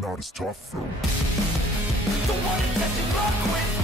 not as tough. As Don't wanna test your luck with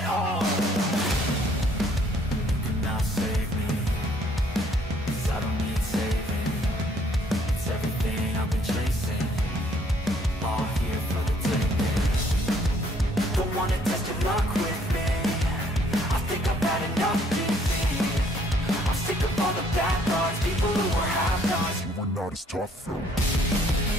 Not as tough as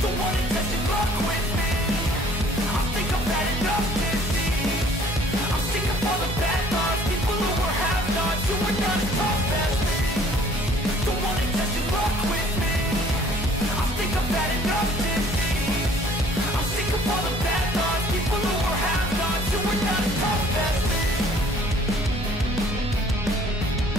Don't wanna test your luck with me. I think I've had enough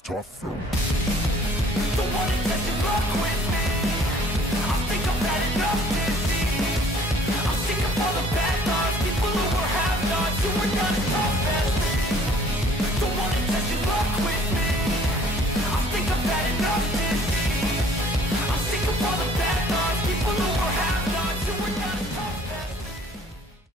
tough. Wanna test luck with me